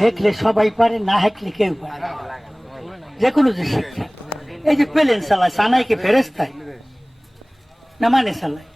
হেকলে সবাই পারে না হেকলে কেউ পারে যে কোনো যে শিক্ষা। এই যে পেলেন চালায় সানাইকে ফেরেস্তায় না মানে চালায়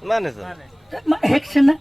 মানে হেকছে না?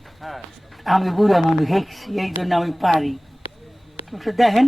আমি বুড়া মানুষ হেকছি এই জন্য আমি পারি। দেখেন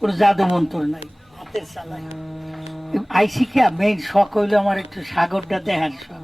কোনো জাদু মন্ত্র নাই হাতের চালায় আইসি কে মেইন শখ হইল আমার একটু সাগরটা দেখার শখ।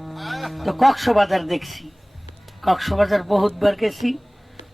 তো কক্সবাজার দেখছি। কক্সবাজার বহুতবার গেছি।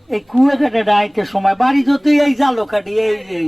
এই কুয়াকাটা ডাইতে সময় বাড়ি যতই এই জালো কাটি এই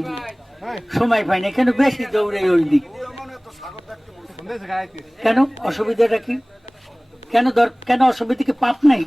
সময় পাই না এখানে বেশি দৌড়ে ওই দিক? কেন? অসুবিধাটা কি? কেন দর- কেন অসুবিধা কি? পাপ নাই?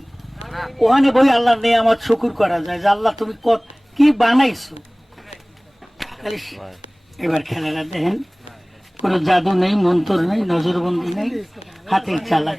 ওখানে বই আল্লাহ নেই আমার শুকুর করা যায় যে আল্লাহ তুমি কত- কি বানাইছো? খালি এবার খেলাটা দেখেন। কোনো জাদু নেই মন্তর নেই নজরবন্দি নেই হাতের চালাক।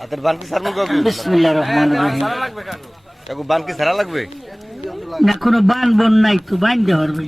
হাতের বিসমিল্লাহ রহমান রহিম। বান কি লাগবে? না কোনো বান বন নাই তো বান্ধে হরবে।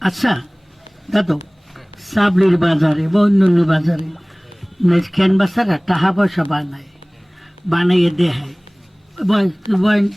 আচ্ছা দাদু সাবলির বাজারে বা অন্যান্য বাজারে ক্যানভাসাররা টাকা পয়সা বানায় বানাইয়ে বয়-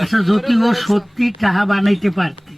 আচ্ছা যদি ও সত্যি টাহা বানাইতে পারতে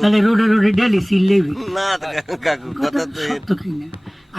তাহলে রোডে রোডে ডেলি সিলেবি না তো কাকু, কথা তো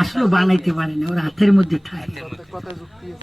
আসলে বানাইতে পারে না ওর হাতের মধ্যে থাকে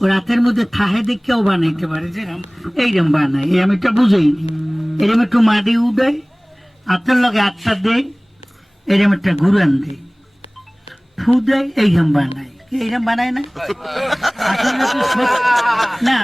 ওর হাতের মধ্যে থাহে দেখেও বানাইতে পারে যেরকম এইরকম বানায় এই আমি এটা বুঝাইনি। এরকম একটু মাটি উঠায় হাতের লগে আটটা দেয় এরকম একটা ঘুরান দেয়। ফু দেয় এইরকম বানায়। কি এইরকম বানায় না? আসলে না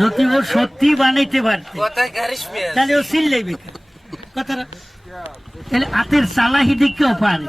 যদি ও সত্যি বানাইতে পারতে তাহলে ও সিললেই বেকার কথাটা তাহলে হাতের চালাহি দেখেও পারে।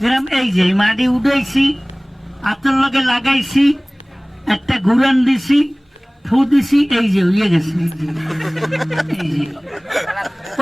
যেরকম এই যে মাটি উঠাইছি হাতের লগে লাগাইছি একটা ঘুরান দিছি ফু দিছি এই যে উইয়ে গেছে। এই যে।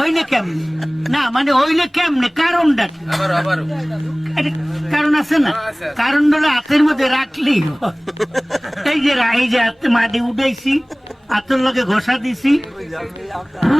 ওইলে কেমনে? না মানে ওইলে কেমনে? কারণটা কারণ আছে না? কারণ হলো হাতের মধ্যে রাখলেই হয়। এই যে এই যে মাটি উঠাইছি হাতের লগে ঘষা দিছি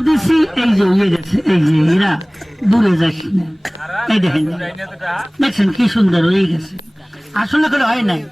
দিছি, এই যে উইয়ে গেছে, এই যে এরা দূরে যাস এই দেখেন, দেখছেন কি সুন্দর হয়ে গেছে। আসলে করে হয় নাই।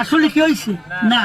আসলে কি হয়েছে? না,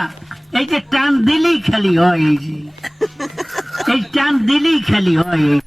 এই যে টান দিলেই খালি হয়, এই যে। এই টান দিলেই খালি হয়, এই।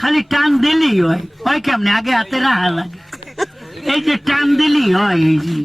খালি টান দিলেই হয়। হয় কেমনে? আগে হাতে রাহা লাগে। এই যে টান দিলেই হয়, এই যে।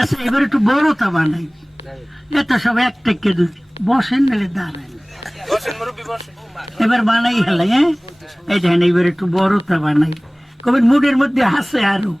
আচ্ছা এবার একটু বানাই। এত সব এক টেকে বসেন নাহলে দাঁড়ান। এবার বানাই হ্যাঁ? এই দেখেন, এবার একটু বানাই। কবে মুডের মধ্যে হাসে আরও?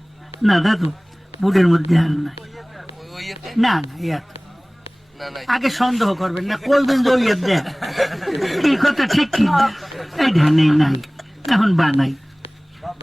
না, দাদু, মুডের মধ্যে আর নাই। না না ইয়া আগে সন্দেহ করবেন না কইবেন যে ওই দেখ। কি কথা ঠিক কি? এই দেখেন নাই। এখন বানাই।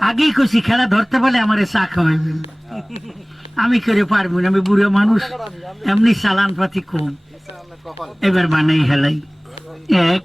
আগেই কইছি, খেলা ধরতে পারলে আমার চা খাওয়াইবেন। আমি করে পারব না আমি বুড়ো মানুষ। এমনি চালান পাতি কম। এবার বানাই হেলাই। এক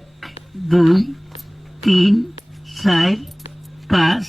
দুই তিন চার পাঁচ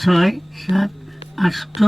ছয় সাত আষ্ট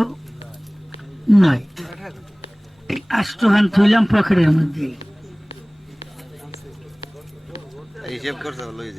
নয়। এই আষ্টহান থইলাম পকেটের মধ্যে।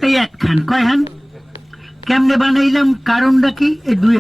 এই একখান। কয় হান? কেমনে বানাইলাম? কারণটা কি? এই দুই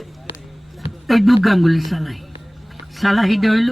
এই দু গাঙ্গুলি সালাই সালাহিটা হইল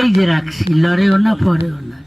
এই যে রাখছি, লড়েও না পরেও না।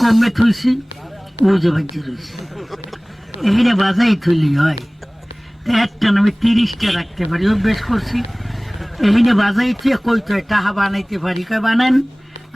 কমে থুইছি ও যে রয়েছে এখানে বাজাই থইলি হয়। একটা আমি তিরিশটা রাখতে পারি, অভ্যেস করছি। এখানে বাজাই থুয়ে কই তো টাহা বানাইতে পারি। কয়, বানান।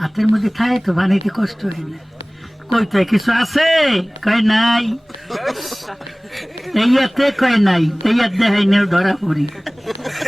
হাতের মধ্যে থাকে তো বানাইতে কষ্ট হয় না। কই তো কিছু আছে? কয়, নাই। এইয়াতে কয়, নাই। এইয়াত দেখাই নেও, ধরা পড়ি।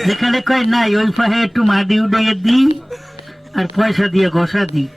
যেখানে কয়, নাই, ওই পাহে একটু মাটি উড়ে দিই আর পয়সা দিয়ে ঘষা দিই।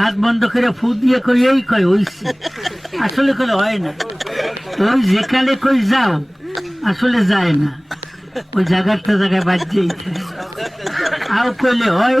হাত বন্ধ করে ফু দিয়ে কই এই কয়, হইছে। আসলে কলে হয় না। ওই যেখানে কই যাও, আসলে যায় না। ওই জায়গাটা জায়গায় বাজছেই থাকে আও কইলে হয়,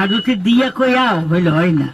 আর যদি দিয়া কই আও হইলে হয় না।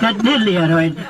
তা দিলে আর হয় না।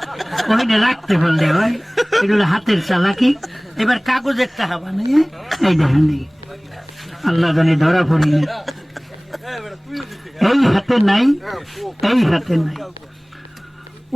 ওই না রাখতে পারলে হয়। এগুলো হাতের চালাকি। এবার কাগজের টাকা বানাই এই দেখেন। আল্লাহ জানি ধরা পড়ি না। এই হাতে নাই, এই হাতে নাই।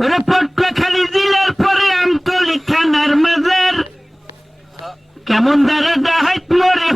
ওরে পটকা খালি দিলের পরে আমতলি থানার মাজার কেমন দাহাইত মরে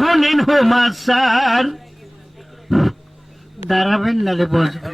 দাঁড়াবেন নালে বসবেন